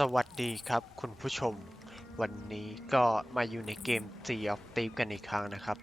สวัสดีครับคุณผู้ชม วันนี้ก็มาอยู่ในเกม Sea of t h i e v กันอีกครั้งนะครับ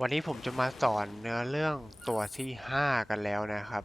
วันนี้ผมจะมาสอนเนื้อเรื่องตัวที่ 5 กันแล้วนะครับ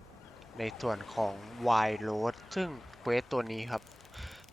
ในส่วนของ Wild Road ซึ่งเควสตัวนี้ครับ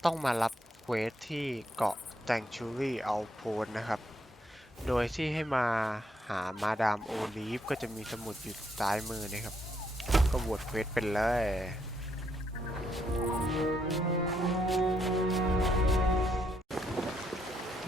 ต้องมารับเควสที่เกาะ Sanctuary Outpost นะครับ โดยที่ให้มาหามาดามโอลีฟก็จะมีสมุดอยู่ซ้ายมือนะครับ ก็บวชเควสเป็นเลย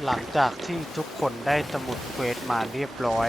หลังจากที่ทุกคนได้สมุดเควสมาเรียบร้อย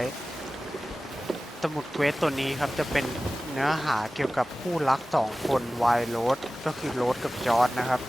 สมุดเควสตัวนี้ครับจะเป็นเนื้อหาเกี่ยวกับคู่รักสองคนวายโรสก็คือโรสกับจอร์ดนะครับ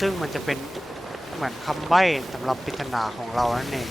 ซึ่งมันจะเป็นเหมือนคำใบ้สำหรับปริศนาของเรานั่นเอง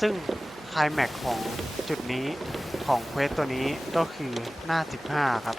ซึ่งคลแม็กของจุดนี้ของเควสตัวนี้ก็คือหน้า 15 ครับ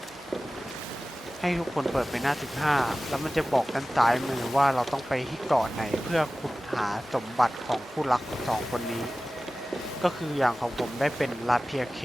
ให้ทุกคนเปิดไปหน้า 15 แล้วมันจะบอกด้านซ้ายมือว่าเราต้องไปที่เกาะไหนเพื่อขุดหาสมบัติของคู่รักสองคนนี้ ก็คืออย่างของผมได้เป็นลาเพียเค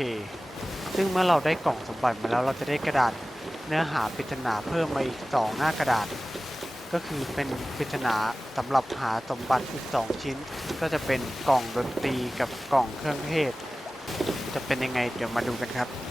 ซึ่งเมื่อเราได้กล่องสมบัติมาแล้วเราจะได้กระดาษเนื้อหาปริศนาเพิ่มมาอีก 2 หน้ากระดาษ ก็คือเป็นปริศนาสำหรับหาสมบัติอีก 2 ชิ้น ก็จะเป็นกล่องดนตรีกับกล่องเครื่องเทศ จะเป็นยังไงเดี๋ยวมาดูกันครับ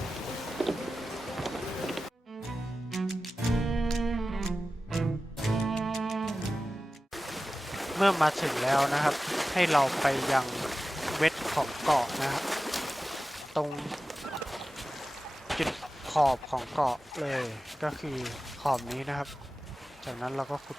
มื่อมาถึงแล้วนะครับ ให้เราไปยังเวทของเกาะนะครับตรงจุดขอบของเกาะเลยก็คือขอบนี้นะครับ จากนั้นเราก็ขุด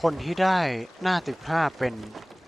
คนที่ได้หน้า 15 เป็น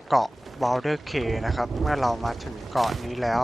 เกาะ Boulder K นะครับ เมื่อเรามาถึงเกาะนี้แล้ว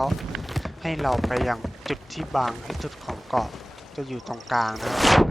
ให้เราไปยังจุดที่บางที่สุดของเกาะจะอยู่ตรงกลางนะครับ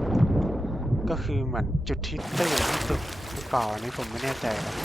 ก็คือเหมือน จุดที่ตื้นที่สุดหรือเปล่าอันนี้ผมไม่แน่ใจครับ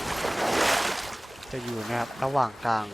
จะอยู่นะครับระหว่างกลาง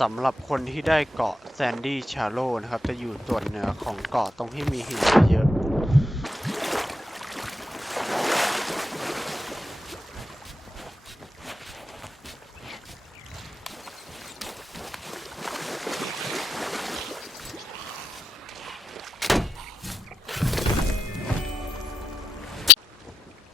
สำหรับคนที่ได้เกาะแซนดี้ชาโลนะครับ จะอยู่ส่วนเหนือของเกาะตรงที่มีหินเยอะ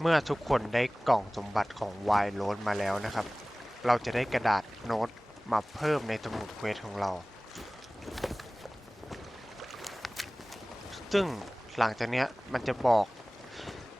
เมื่อทุกคนได้กล่องสมบัติของไวโรดมาแล้วนะครับ เราจะได้กระดาษโน้ตมาเพิ่มในสมุดเควสของเรา ซึ่งหลังจากเนี้ยมันจะบอก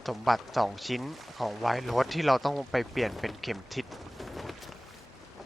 สมบัติ 2 ชิ้นของไวโรดที่เราต้องไปเปลี่ยนเป็นเข็มทิศ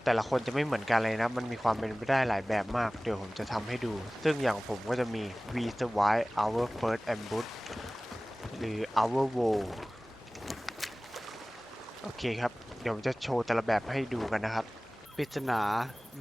แต่ละคนจะไม่เหมือนกันเลยนะ มันมีความเป็นไปได้หลายแบบมาก เดี๋ยวผมจะทำให้ดู ซึ่งอย่างผมก็จะมี V Survive Our First Ambush หรือ Our Woe โอเคครับ เดี๋ยวผมจะโชว์แต่ละแบบให้ดูกันนะครับปริศนา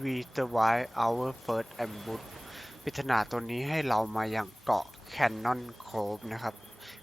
V Survive Our First Ambush ปริศนาตัวนี้ให้เรามาอย่างเกาะ Cannon Cove นะครับ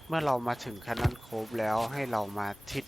เมื่อเรามาถึง Cannon Cove แล้วให้เรามาทิศ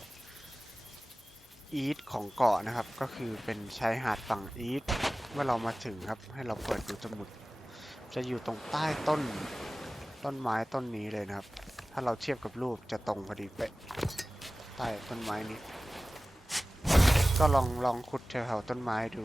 East ของเกาะนะครับ ก็คือเป็นชายหาดฝั่ง East เมื่อเรามาถึงครับ ให้เราเปิดดูสมุด จะอยู่ตรงใต้ต้นต้นไม้ต้นนี้เลยนะครับ ถ้าเราเทียบกับรูปจะตรงพอดีเป๊ะใต้ต้นไม้นี้ ก็ลองลองขุดแถวๆต้นไม้ดู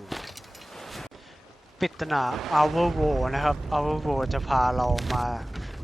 ปริศนา Our w o นะครับอเวอร์โวจะพาเรามา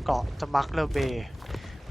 เกาะสมักเลเบ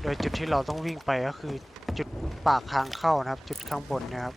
โดยจุดที่เราต้องวิ่งไปก็คือจุดปากทางเข้านะครับ จุดข้างบนนะครับ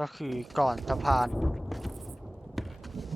ก็คือก่อนสะพาน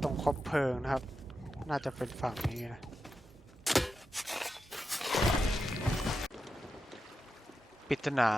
ตรงคบเพลิงนะครับ น่าจะเป็นฝั่งนี้นะปริศนา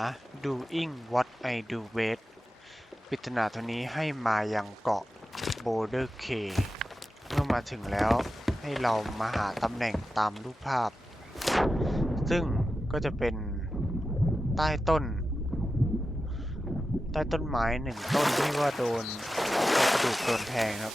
doing what I do best ปริศนาตัวนี้ให้มายังเกาะ Boulder K เมื่อมาถึงแล้วให้เรามาหาตำแหน่งตามรูปภาพ ซึ่งก็จะเป็นใต้ต้น ต้ต้นไม้หนึ่งต้นที่ว่าโดนกระดูกโดนแทงครับ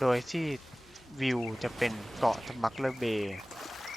โดยที่วิวจะเป็นเกาะสมักเลเบ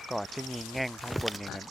เกาะที่มีแง่งข้างบนอย่างนั้น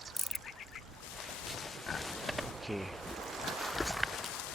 โอเค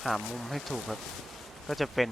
หามุมให้ถูกครับ ก็จะเป็น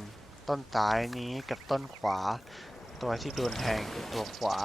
ต้นซ้ายนี้กับต้นขวา ตัวที่โดนแทงคือตัวขวา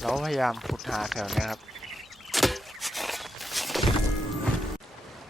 แล้วพยายามขุดหาแถวนี้ครับ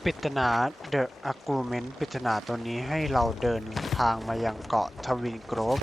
ปริศนา The Argument ปริศนาตัวนี้ให้เราเดินทางมายังเกาะทวินโกรฟ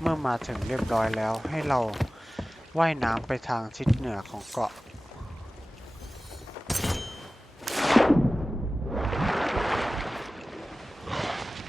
เมื่อมาถึงเรียบร้อยแล้วให้เราว่ายน้ำไปทางทิศเหนือของเกาะ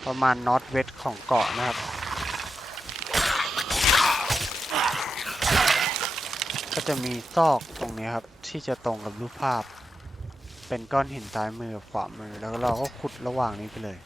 ประมาณนอตเวสของเกาะนะครับ ก็จะมีซอกตรงนี้ครับ ที่จะตรงกับรูปภาพ เป็นก้อนหินซ้ายมือกับขวามือ แล้วเราก็ขุดระหว่างนี้ไปเลย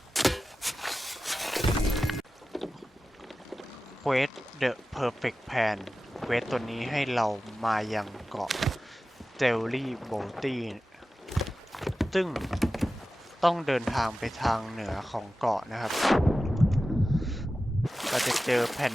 Quest the Perfect Plan เควสตัวนี้ให้เรามายังเกาะเจลลี่โบตี้ซึ่งต้องเดินทางไปทางเหนือของเกาะนะครับ เราจะเจอแผ่น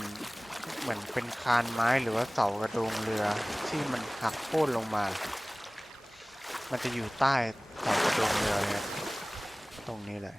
เหมือนเป็นคานไม้หรือว่าเสากระโดงเรือที่มันหักโค่นลงมา มันจะอยู่ใต้เสากระโดงเรือเลยครับตรงนี้เลย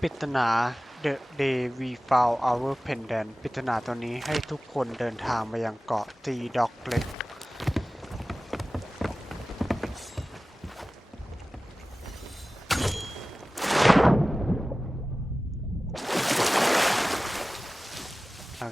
ปริศนา The Day We Found Our Pendant ปริศนาตัวนี้ให้ทุกคนเดินทางมายังเกาะตีด็อกเล็ก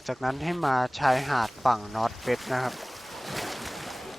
จากนั้นให้มาชายหาดฝั่งนอร์ทเวสนะครับ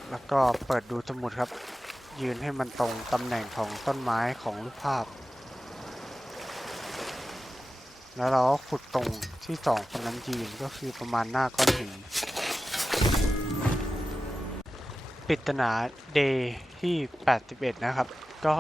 แล้วก็เปิดดูสมุดครับ ยืนให้มันตรงตำแหน่งของต้นไม้ของรูปภาพ แล้วเราก็ขุดตรงที่สองคนนั้นยืนก็คือประมาณหน้าก้อนหินปริศนา Day ที่ 81 นะครับ ก็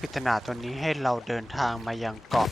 ปริศนาตัวนี้ให้เราเดินทางมายังเกาะ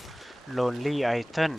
Lonely Island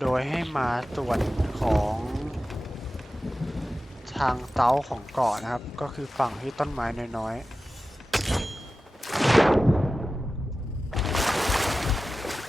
โดยให้มาส่วนของทางเต้าของเกาะนะครับ ก็คือฝั่งที่ต้นไม้น้อยๆ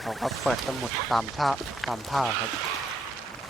เราก็เปิดสมุดตามท่าตามท่าครับ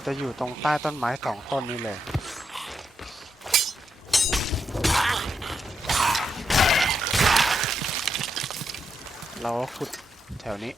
จะอยู่ตรงใต้ต้นไม้สองต้นนี้เลยเราก็ขุดแถวนี้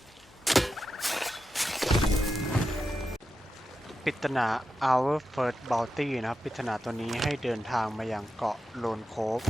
ปริศนา Our First Bounty นะครับปริศนาตัวนี้ให้เดินทางมายังเกาะโลนโคฟ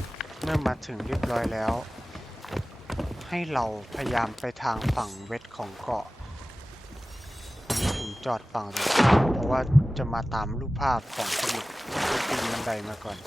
เมื่อมาถึงเรียบร้อยแล้ว ให้เราพยายามไปทางฝั่งเวสของเกาะผมจอดฝั่งตรงข้ามเพราะว่าจะมาตามรูปภาพของสมุดจะปีนบันไดมาก่อน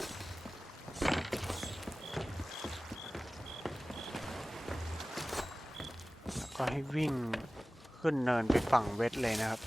ก็ให้วิ่งขึ้นเนินไปฝั่งเวสเลยนะครับ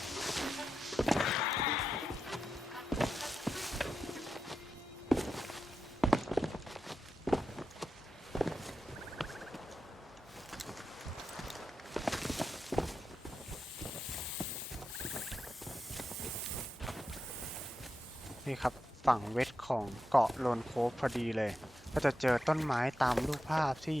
นี่ครับฝั่งเวสของเกาะโลนโคฟพอดีเลย ก็จะเจอต้นไม้ตามรูปภาพที่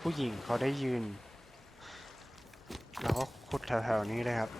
ผู้หญิงเขาได้ยืน แล้วก็ขุดแถวๆนี้เลยครับ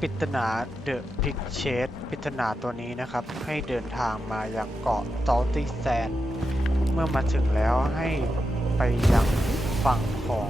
ปริศนาเดอะพิกเชสปริศนาตัวนี้นะครับ ให้เดินทางมายังเกาะ s a l t y Sand เมื่อมาถึงแล้วให้ไปยังฝั่งของ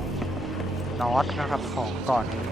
นอตนะครับของเกาะนี้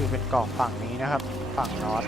คือเป็นเกาะฝั่งนี้นะครับ ฝั่งนอต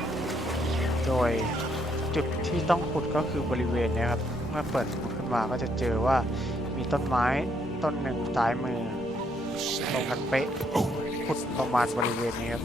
โดยจุดที่ต้องขุดก็คือบริเวณนี้ครับ เมื่อเปิดสมุดขึ้นมาก็จะเจอว่ามีต้นไม้ต้นหนึ่งซ้ายมือตรงกันเป๊ะขุดประมาณบริเวณนี้ครับ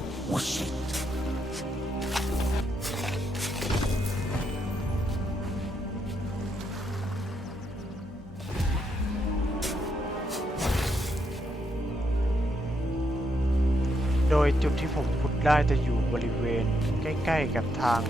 ยจุดที่ผมขุดได้จะอยู่บริเวณใกล้ ๆ กับทาง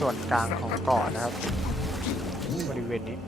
ส่วนกลางของเกาะนะครับ บริเวณนี้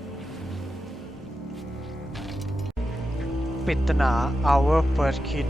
ปริศนา Our First Kid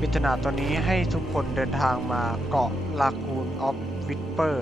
ปริศนาตัวนี้ให้ทุกคนเดินทางมาเกาะ Lagoon of Whisper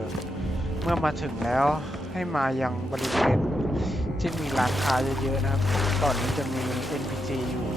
เมื่อมาถึงแล้วให้มายังบริเวณที่มีร้านค้าเยอะๆนะครับก่อนนี้จะมี NPC อยู่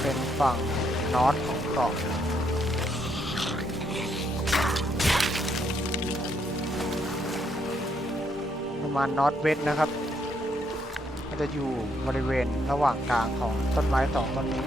เป็นฝั่งนอตของ เกาะประมาณนอตเวสนะครับ มันจะอยู่บริเวณระหว่างกลางของต้นไม้สองต้นนี้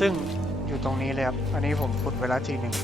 ซึ่งอยู่ตรงนี้เลยครับ อันนี้ผมขุดไว้แล้วทีหนึ่ง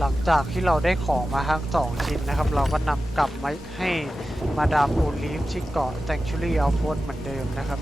หลังจากที่เราได้ของมาทั้งสองชิ้นนะครับ เราก็นำกลับมาให้มาดามโอลีฟที่เกาะ Sanctuary Outpost เหมือนเดิมนะครับ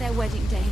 Their wedding day.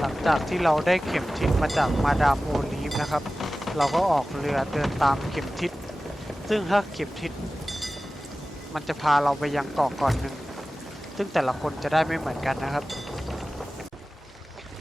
หลังจากที่เราได้เข็มทิศมาจากมาดามโอลีฟนะครับ เราก็ออกเรือเดินตามเข็มทิศ ซึ่งถ้าเข็มทิศ มันจะพาเราไปยังเกาะก่อนหนึ่ง ซึ่งแต่ละคนจะได้ไม่เหมือนกันนะครับ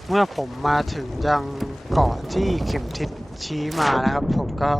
เมื่อผมมาถึงยังเกาะที่เข็มทิศชี้มานะครับ ผมก็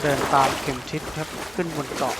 เดินตามเข็มทิศครับขึ้นบนเกาะ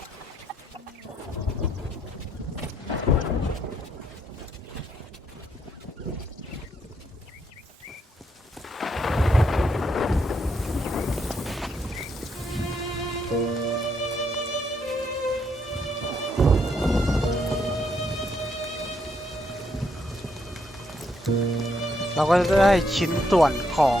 เราก็จะได้ชิ้นส่วนของ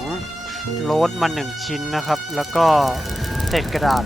โรสมาหนึ่งชิ้นนะครับ แล้วก็เศษกระดาษ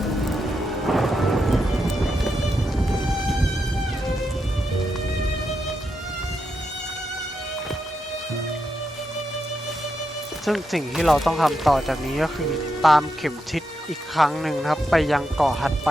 ซึ่งสิ่งที่เราต้องทำต่อจากนี้ก็คือตามเข็มทิศอีกครั้งหนึ่งนะครับ ไปยังเกาะหัดไป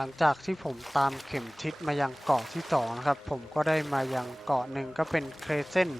หลังจากที่ผมตามเข็มทิศมายังเกาะที่สองนะครับ ผมก็ได้มายังเกาะหนึ่งก็เป็นเครเซน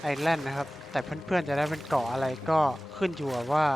ไอแลนด์นะครับ แต่เพื่อนๆจะได้เป็นเกาะอะไรก็ขึ้นอยู่กับว่า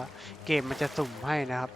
เกมมันจะสุ่มให้นะครับ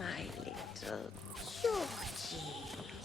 My little Georgie.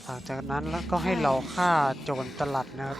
หลังจากนั้นแล้วก็ให้เราฆ่าโจรสลัดนะครับ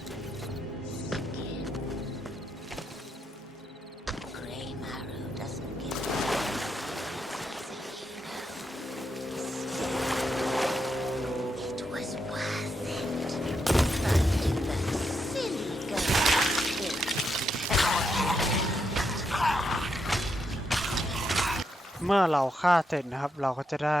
มื่อเราฆ่าเสร็จนะครับ เราก็จะได้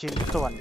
ชิ้นส่วน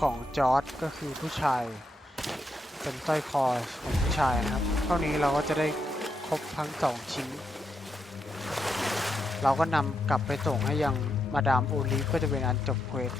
ของจอร์ดก็คือผู้ชายเป็นสร้อยคอของผู้ชายนะครับ เท่านี้เราก็จะได้ครบทั้งสองชิ้น เราก็นำกลับไปส่งให้ยังมาดามโอลีฟก็จะเป็นอันจบเควส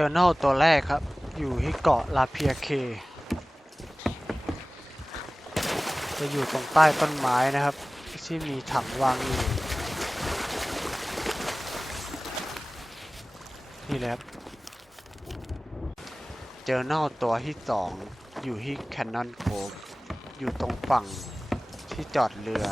อ r นลตัวแรกครับ อยู่ที่เกาะลาเพียเค จะอยู่ตรงใต้ต้นไม้นะครับ ที่มีถังวางอยู่นี่แหละครับเจอ r นลตัวที่สองอยู่ที่แคนนอนโคบอยู่ตรงฝั่งที่จอดเรือ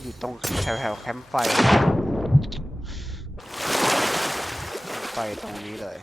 อยู่ตรงแถวๆแคมป์ไฟ ไปตรงนี้เลย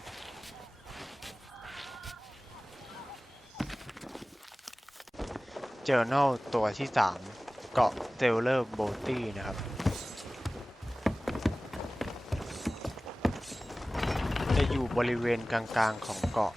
เจอร์นลตัวที่3เกาะเซลเลอร์โบตี้นะครับ จะอยู่บริเวณกลางๆของเกาะ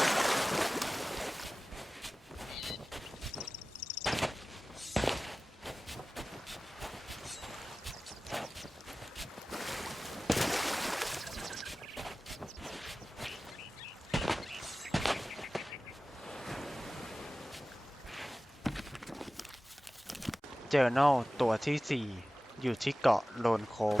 Journal ตัวที่4อยู่ที่เกาะโลนโคฟ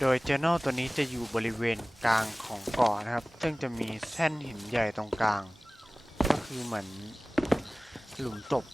โดย Journal ตัวนี้จะอยู่บริเวณกลางของเกาะนะครับ ซึ่งจะมีแท่นหินใหญ่ตรงกลาง ก็คือเหมือนหลุมศพ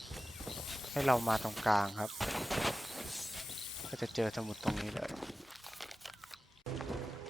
ให้เรามาตรงกลางครับ ก็จะเจอสมุดตรงนี้เลย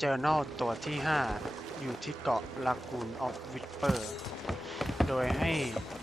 Journal ตัวที่ 5 อยู่ที่เกาะลากูนออฟวิปเปอร์ โดยให้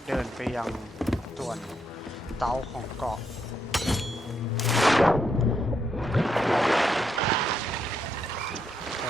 เดินไปยังส่วนเตาของเกาะ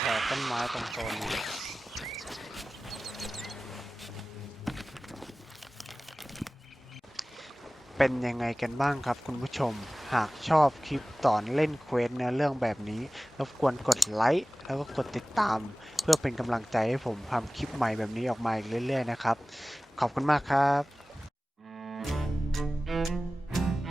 แถวๆต้นไม้ตรงโซนนี้ เป็นยังไงกันบ้างครับคุณผู้ชม หากชอบคลิปสอนเล่นเควสเนื้อเรื่องแบบนี้ รบกวนกดไลค์แล้วก็กดติดตาม เพื่อเป็นกำลังใจให้ผมทำคลิปใหม่แบบนี้ออกมาอีกเรื่อยๆนะครับ ขอบคุณมากครับ